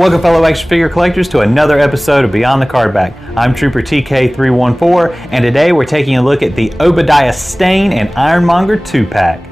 Welcome fellow action figure collectors to another episode of Beyond the Cardback. I'm Trooper TK314 and today we're taking a look at the Obadiah Stane and Ironmonger 2-pack.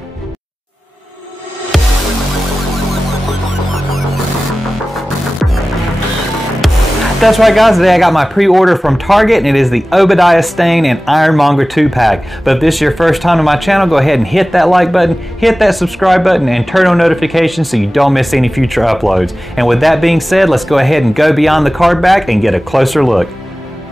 That's right guys, today I got my pre-order from Target and it is the Obadiah Stane and Ironmonger 2-pack. But if this is your first time to my channel, go ahead and hit that like button, hit that subscribe button, and turn on notifications so you don't miss any future uploads. And with that being said, let's go ahead and go beyond the card back and get a closer look.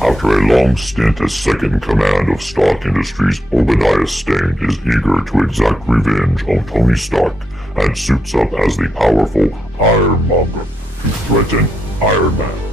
After a long stint as second command of Stark Industries, Obadiah Stane is eager to exact revenge on Tony Stark and suits up as the powerful Ironmonger to threaten Iron Man.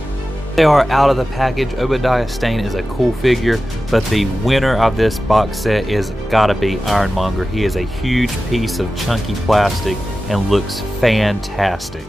They are out of the package. Obadiah Stane is a cool figure, but the winner of this box set is gotta be Ironmonger. He is a huge piece of chunky plastic and looks fantastic.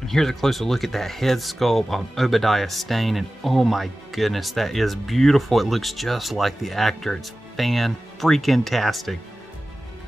And here's a closer look at that head sculpt on Obadiah Stane, and oh my goodness, that is beautiful. It looks just like the actor. It's fan freaking tastic.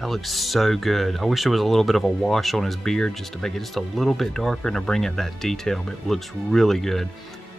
That looks so good. I wish there was a little bit of a wash on his beard just to make it just a little bit darker and to bring out that detail, but it looks really good.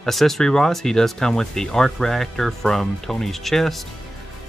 Accessory wise, he does come with the arc reactor from Tony's chest,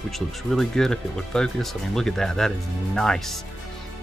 which looks really good if it would focus. I mean, look at that, that is nice.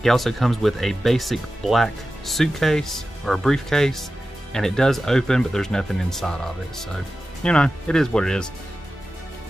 He also comes with a basic black suitcase or a briefcase, and it does open, but there's nothing inside of it. So, you know, it is what it is.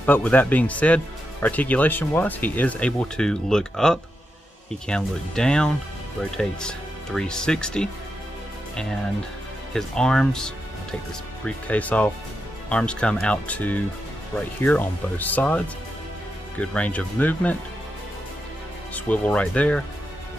But with that being said, articulation wise, he is able to look up, he can look down, rotates 360, and his arms take this briefcase off. Arms come out to right here on both sides. Good range of movement. Swivel right there.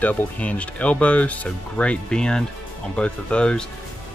Double hinged elbows, so great bend on both of those.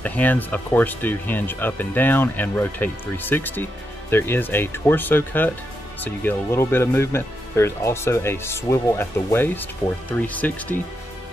The hands, of course, do hinge up and down and rotate 360. There is a torso cut, so you get a little bit of movement. There's also a swivel at the waist for 360.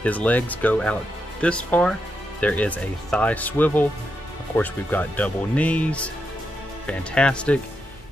His legs go out this far. There is a thigh swivel of course, we've got double knees, fantastic.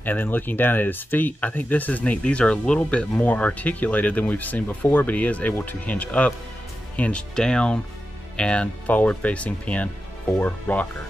And then looking down at his feet, I think this is neat. These are a little bit more articulated than we've seen before, but he is able to hinge up, hinge down, and forward facing pin for rocker.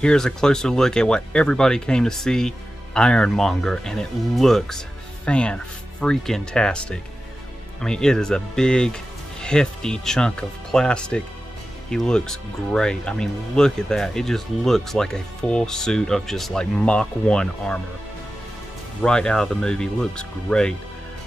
Here's a closer look at what everybody came to see, Ironmonger, and it looks fan freaking tastic. I mean, it is a big, hefty chunk of plastic he looks great. I mean, look at that. It just looks like a full suit of just like Mach 1 armor. Right out of the movie. Looks great.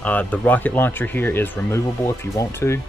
Uh, the rocket launcher here is removable if you want to.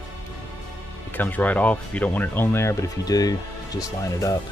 It comes right off if you don't want it on there, but if you do, just line it up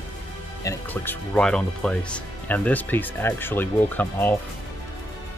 and it clicks right onto place. And this piece actually will come off.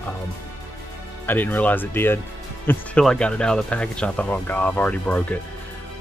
Um, I didn't realize it did until I got it out of the package. I thought, oh god, I've already broke it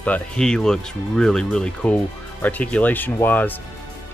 but he looks really, really cool. Articulation wise,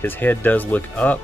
his head does look up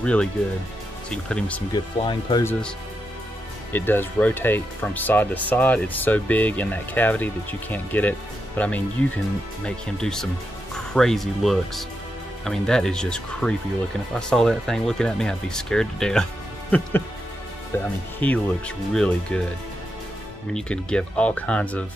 really good. So you can put him in some good flying poses. It does rotate from side to side. It's so big in that cavity that you can't get it. But I mean, you can make him do some crazy looks. I mean, that is just creepy looking. If I saw that thing looking at me, I'd be scared to death. but I mean, he looks really good. I mean, you can give all kinds of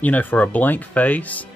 you know, for a blank face,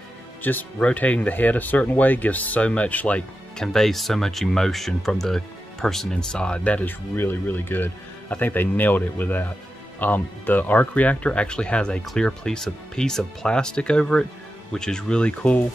just rotating the head a certain way gives so much, like, conveys so much emotion from the person inside. That is really, really good. I think they nailed it with that. Um, the arc reactor actually has a clear piece of, piece of plastic over it, which is really cool.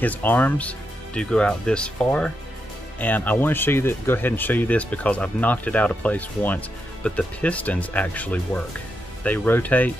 His arms do go out this far, and I want to show you that. Go ahead and show you this because I've knocked it out of place once, but the pistons actually work. They rotate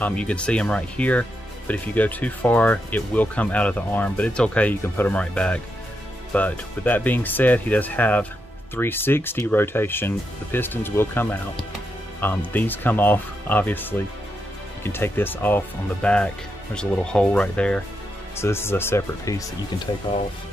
um, you can see them right here, but if you go too far, it will come out of the arm, but it's okay, you can put them right back. But with that being said, he does have 360 rotation. The pistons will come out. Um, these come off, obviously. You can take this off on the back. There's a little hole right there. So this is a separate piece that you can take off.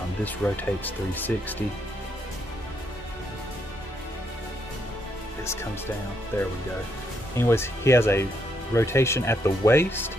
Um, this rotates 360. This comes down. There we go. Anyways, he has a rotation at the waist,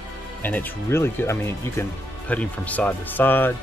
and it's really good. I mean, you can put him from side to side.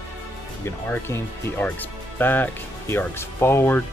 You can arc him. He arcs back. He arcs forward.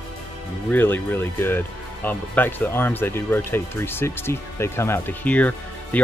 Really, really good. Um, but back to the arms, they do rotate 360. They come out to here. The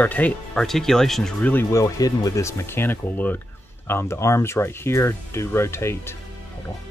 articulation is really well hidden with this mechanical look. Um, the arms right here do rotate, hold on,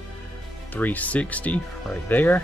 360 right there.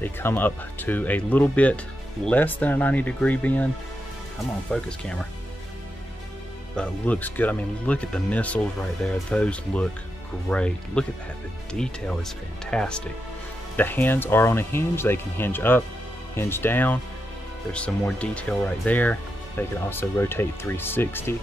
They come up to a little bit less than a 90 degree bend. Come on, focus camera. But looks good. I mean, look at the missiles right there. Those look great. Look at that. The detail is fantastic. The hands are on a hinge. They can hinge up, hinge down. There's some more detail right there. They can also rotate 360.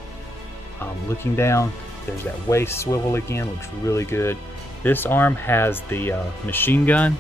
Um, looking down, there's that waist swivel again. Looks really good. This arm has the uh, machine gun.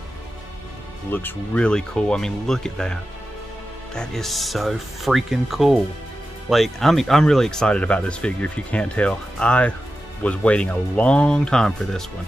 Looks really cool. I mean, look at that. That is so freaking cool. Like, I'm, I'm really excited about this figure, if you can't tell. I was waiting a long time for this one.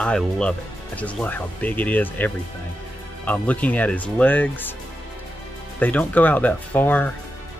I love it. I just love how big it is, everything. I'm looking at his legs. They don't go out that far.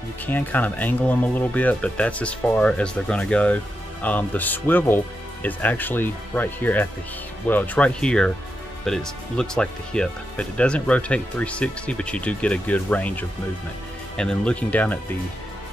You can kind of angle them a little bit, but that's as far as they're going to go. Um, the swivel is actually right here at the, well, it's right here, but it looks like the hip. But it doesn't rotate 360, but you do get a good range of movement. And then looking down at the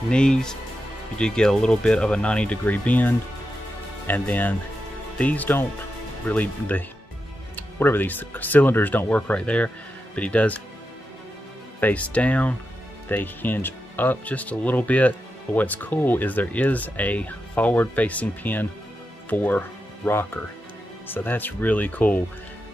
knees, you do get a little bit of a 90 degree bend. And then these don't really, the whatever these cylinders don't work right there, but he does face down. They hinge up just a little bit. But what's cool is there is a forward facing pin for rocker. So that's really cool.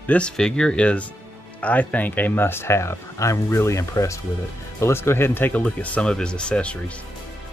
This figure is, I think, a must have. I'm really impressed with it. But let's go ahead and take a look at some of his accessories.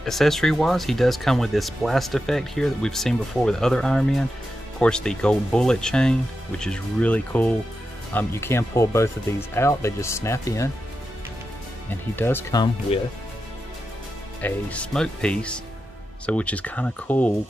Accessory wise, he does come with this blast effect here that we've seen before with other Iron Man. Of course, the gold bullet chain, which is really cool. Um, you can pull both of these out, they just snap in. And he does come with a smoke piece, so which is kind of cool.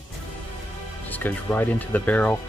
Just goes right into the barrel,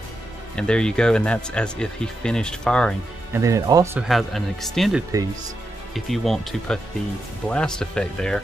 and there you go, and that's as if he finished firing. And then it also has an extended piece if you want to put the blast effect there.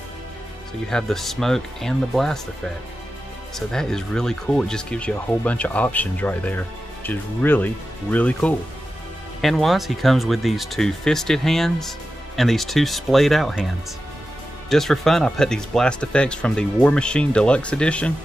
So you have the smoke and the blast effect. So that is really cool. It just gives you a whole bunch of options right there, which is really, really cool. Hand-wise, he comes with these two fisted hands and these two splayed out hands. Just for fun, I put these blast effects from the War Machine Deluxe Edition,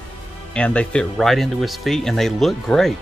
and they fit right into his feet, and they look great.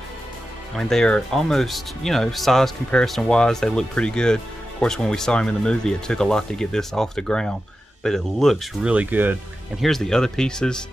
I mean, they are almost, you know, size comparison wise, they look pretty good. Of course, when we saw him in the movie, it took a lot to get this off the ground, but it looks really good. And here's the other pieces.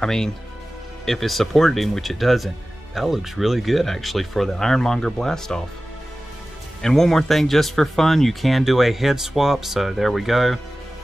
I mean, if it supported him, which it doesn't, that looks really good actually for the Ironmonger blast off. And one more thing, just for fun, you can do a head swap, so there we go.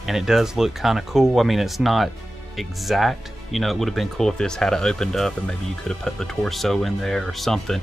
And it does look kind of cool. I mean, it's not exact, you know, it would have been cool if this had opened up and maybe you could have put the torso in there or something.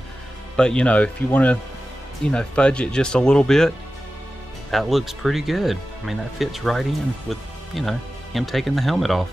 But, you know, if you want to, you know, fudge it just a little bit, that looks pretty good. I mean, that fits right in with, you know, him taking the helmet off.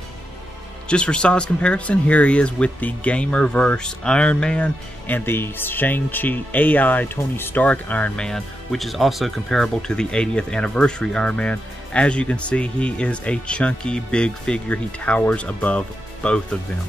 Just for size comparison, here he is with the Gamerverse Iron Man and the Shang-Chi AI Tony Stark Iron Man, which is also comparable to the 80th anniversary Iron Man. As you can see, he is a chunky, big figure. He towers above both of them.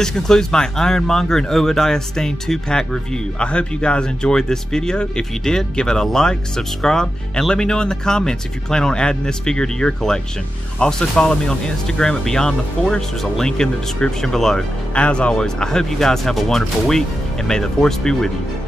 This concludes my Ironmonger and Obadiah Stane 2-pack review. I hope you guys enjoyed this video. If you did, give it a like, subscribe, and let me know in the comments if you plan on adding this figure to your collection. Also follow me on Instagram at Beyond the Force. There's a link in the description below. As always, I hope you guys have a wonderful week, and may the Force be with you.